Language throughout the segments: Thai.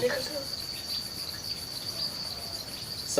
ส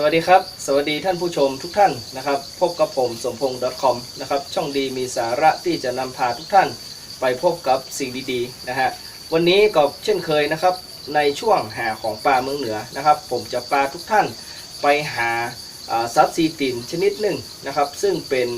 วัสดีครับ สวัสดีท่านผู้ชมทุกท่านนะครับ พบกับผมสมพงษ์ .com นะครับ ช่องดีมีสาระที่จะนำพาทุกท่านไปพบกับสิ่งดีๆนะฮะ วันนี้ก็เช่นเคยนะครับ ในช่วงหาของป่าเมืองเหนือนะครับ ผมจะพาทุกท่านไปหาซับซีตินชนิดหนึ่งนะครับ ซึ่งเป็น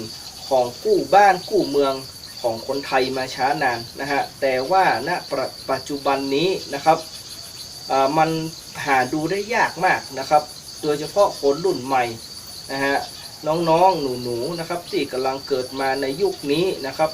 ของกู้บ้านกู้เมืองของคนไทยมาช้านานนะฮะ แต่ว่าณปัจปัจจุบันนี้นะครับ มันหาดูได้ยากมากนะครับ โดยเฉพาะคนรุ่นใหม่นะฮะน้องๆ หนูๆนะครับที่กำลังเกิดมาในยุคนี้นะครับ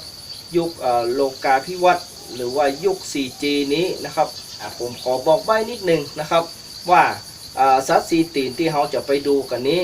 ยุคโลกาภิวัตน์หรือว่ายุค 4G นี้นะครับผมขอบอกไว้นิดนึงนะครับ ว่าซัดซีตีนที่เราจะไปดูกันนี้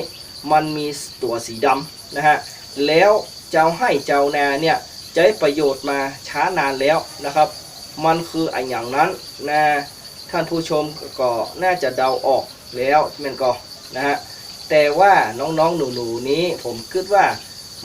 มันมีตัวสีดำนะฮะแล้วเจ้าให้เจ้านาเนี่ยจะได้ประโยชน์มาช้านานแล้วนะครับ มันคืออันอย่างนั้นนะ ท่านผู้ชมก็น่าจะเดาออกแล้วแม่นก็นะฮะแต่ว่าน้องๆหนูๆนี้ผมคิดว่า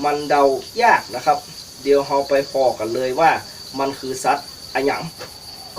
มันเดายากนะครับ เดี๋ยวเราไปพอกันเลยว่ามันคือสัตว์อันหยัง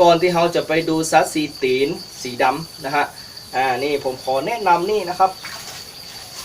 ก่อนที่เราจะไปดูสัตว์สีตีนสีดำนะฮะอ่านี่ผมขอแนะนำนี่นะครับ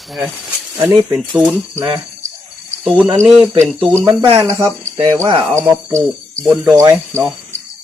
นะฮะอันนี้เป็นตูนนะตูนอันนี้เป็นตูนบ้านๆนะครับ แต่ว่าเอามาปลูกบนดอยเนาะ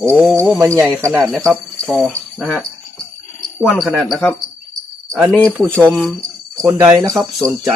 โอ้มันใหญ่ขนาดนะครับ พอ นะฮะอ้วนขนาดนะครับ อันนี้ผู้ชมคนใดนะครับสนใจ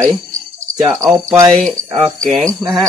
จะเอาไปอ่าแกงนะฮะ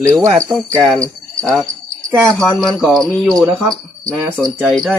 หรือว่าต้องการอ่าแก้พันมันก็มีอยู่นะครับนะสนใจได้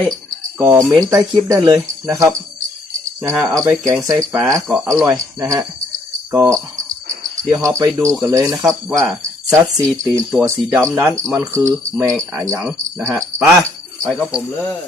ก็เม้นใต้คลิปได้เลยนะครับนะฮะเอาไปแกงใส่ปลาก็อร่อยนะฮะก็เดี๋ยวเราไปดูกันเลยนะครับว่าซัดซีตีนตัวสีดำนั้นมันคือแมงอะหยังนะฮะไปไปกับผมเลย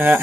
นะฮะ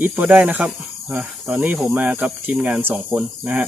อีทพอได้นะครับอตอนนี้ผมมากับทีมงานสองคนนะฮะ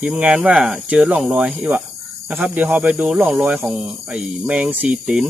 ทีมงานว่าเจอร่องรอยอีวะนะครับเดี๋ยวเราไปดูร่องรอยของไอ้แมงซีติน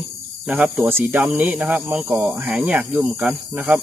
นะครับ ตัวสีดำนี้นะครับ มันก็หายากยุ่มกันนะครับ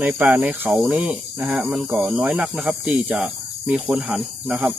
ในป่าในเขานี่นะฮะมันก็น้อยนักนะครับ ที่จะมีคนหันนะครับ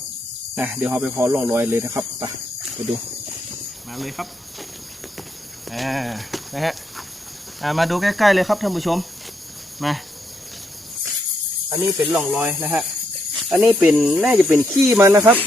นะเดี๋ยวเราไปพอร่องรอยเลยนะครับไปไปดูมาเลยครับอ่านะฮะมาดูใกล้ๆเลยครับท่านผู้ชม มา อันนี้เป็นร่องรอยนะฮะ อันนี้เป็นน่าจะเป็นขี้มันนะครับ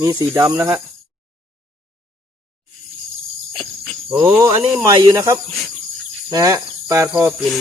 มีสีดำนะฮะ โอ้ อันนี้ใหม่อยู่นะครับ นะฮะปลาพอเป็น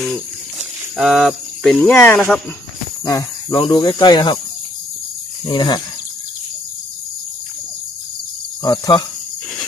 เอ่อเป็นหญ้านะครับนะลองดูใกล้ๆนะครับ นี่นะฮะอ๋อท่อ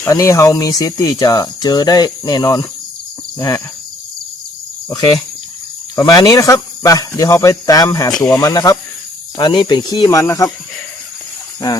อันนี้เรามีซิตี้จะเจอได้แน่นอนนะฮะ โอเค ประมาณนี้นะครับไปเดี๋ยวเราไปตามหาตัวมันนะครับ อันนี้เป็นขี้มันนะครับ อ่า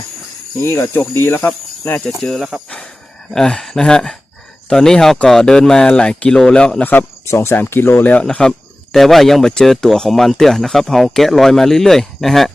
นี่ก็จกดีแล้วครับ น่าจะเจอแล้วครับ อ่านะฮะ ตอนนี้เราก็เดินมาหลายกิโลแล้วนะครับสองสามกิโลแล้วนะครับ แต่ว่ายังไม่เจอตัวของมันเตี้ยนะครับเราแกะรอยมาเรื่อยๆ นะฮะ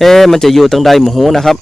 เอ๊ะมันจะอยู่ตรงใดหมูหูนะครับ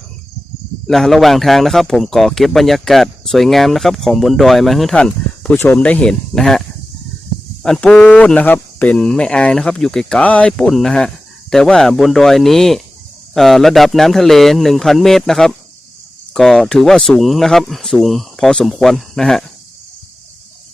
นะระหว่างทางนะครับ ผมก็เก็บบรรยากาศสวยงามนะครับ ของบนดอยมาให้ท่านผู้ชมได้เห็นนะฮะ อันปูนนะครับ เป็นแม่อายนะครับ อยู่ไกลๆปุ่นนะฮะแต่ว่าบนดอยนี้ระดับน้ำทะเล 1,000 เมตรนะครับ ก็ถือว่าสูงนะครับ สูงพอสมควรนะฮะ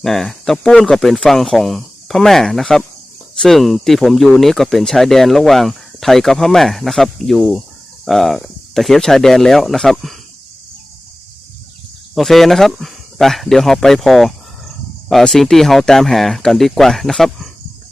นะตะปูนก็เป็นฝั่งของพม่านะครับ ซึ่งที่ผมอยู่นี้ก็เป็นชายแดนระหว่างไทยกับพม่านะครับ อยู่ตะเข็บชายแดนแล้วนะครับ โอเคนะครับไปเดี๋ยวเราไปพอ สิ่งที่เราตามหากันดีกว่านะครับ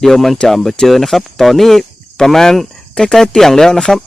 เดี๋ยวมันจะมาเจอนะครับ ตอนนี้ประมาณใกล้ๆเตียงแล้วนะครับ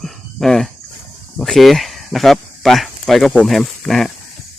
อ่าโอเคนะครับไปไปกับผมแฮมนะฮะ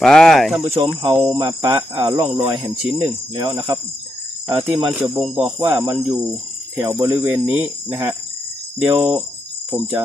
ไปท่านผู้ชมเรามาปะอ่าล่องรอยแหมชิ้นหนึ่งแล้วนะครับที่มันจะบ่งบอกว่ามันอยู่แถวบริเวณนี้นะฮะเดี๋ยวผมจะ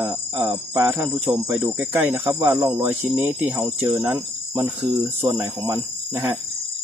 ปาท่านผู้ชมไปดูใกล้ๆนะครับ ว่าร่องรอยชิ้นนี้ที่เราเจอนั้น มันคือส่วนไหนของมันนะฮะ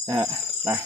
นะฮะนะ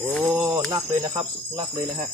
โอ้นักเลยนะครับนักเลยนะฮะ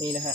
นี่นะฮะ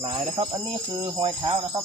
หลายนะครับ อันนี้คือหอยเท้านะครับ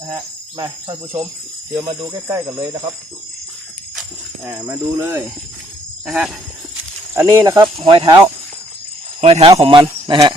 นะฮะมาท่านผู้ชม เดี๋ยวมาดูใกล้ๆกันเลยนะครับอ่ามาดูเลยนะฮะอันนี้นะครับหอยเท้าหอยเท้าของมันนะฮะ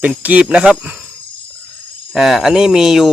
เป็นกีบนะครับอ่าอันนี้มีอยู่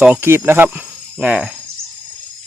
สองกีบนะครับอ่า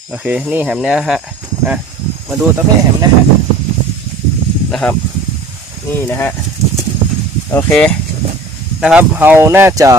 โอเคนี่แหมเนี้ยฮะอะมาดูตะเพ่แหมนะฮะนะครับ นี่นะฮะโอเคนะครับเราน่าจะ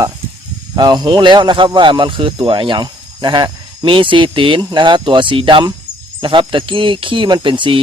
หูแล้วนะครับว่ามันคือตัวอย่างนะฮะมีสีตีนนะฮะตัวสีดำนะครับตะกี้ขี้มันเป็นสี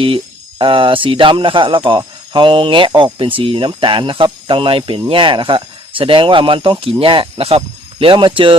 สีดำนะครับแล้วก็เราแงะออกเป็นสีน้ำตาลนะครับตังในเป็นหญ้านะครับแสดงว่ามันต้องกินหญ้านะครับแล้วมาเจอ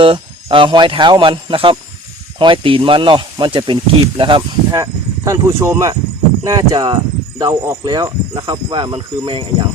เอ่อหอยเท้ามันนะครับหอยตีนมันเนาะมันจะเป็นกีบนะครับนะฮะท่านผู้ชมอะน่าจะ เดาออกแล้วนะครับว่ามันคือแมงอะไรอย่าง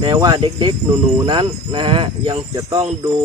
แต่ว่าเด็กๆหนูๆนั้นนะฮะยังจะต้องดู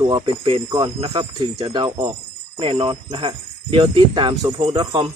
ตัวเป็นๆก่อนนะครับ ถึงจะเดาออกแน่นอนนะฮะเดี๋ยวติดตามสมพงษ์ .com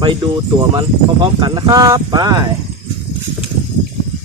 ไปดูตัวมันพร้อมๆกันนะครับ ไป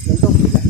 มันต้องปิดนะ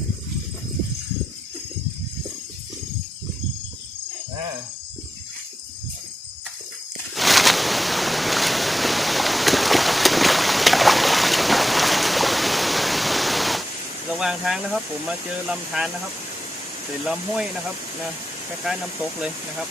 อ่า ระหว่างทางนะครับ ผมมาเจอลำธารนะครับเป็นลำห้วยนะครับนะคล้ายๆน้ำตกเลยนะครับ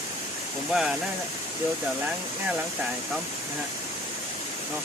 ผมว่าน่าเดี๋ยวจะล้างหน้าล้างตาให้เขานะฮะเนาะ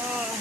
อ้าว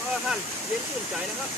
ก็ ท่านเย็นชื่นใจนะครับ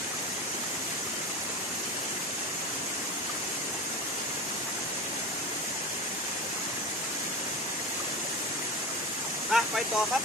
ไปต่อครับ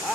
ไป